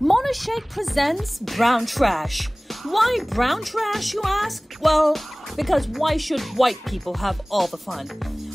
Mona Shaikh presents Brown Trash. Why brown trash, you ask? Well, because why should white people have all the fun?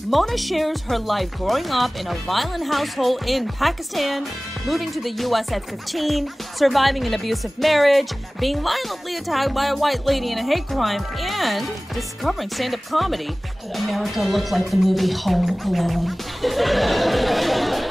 Mona shares her life growing up in a violent household in Pakistan, moving to the US at 15, surviving an abusive marriage, being violently attacked by a white lady in a hate crime, and discovering stand up comedy. Did America looked like the movie Home Alone.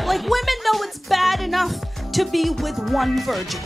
like, women know it's bad enough to be with one virgin.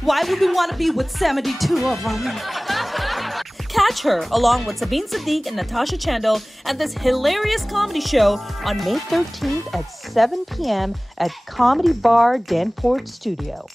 Why would we want to be with 72 of them? Catch her along with Sabine Sadiq and Natasha Chandel at this hilarious comedy show on May 13th at 7 p.m. at Comedy Bar Danforth Studio.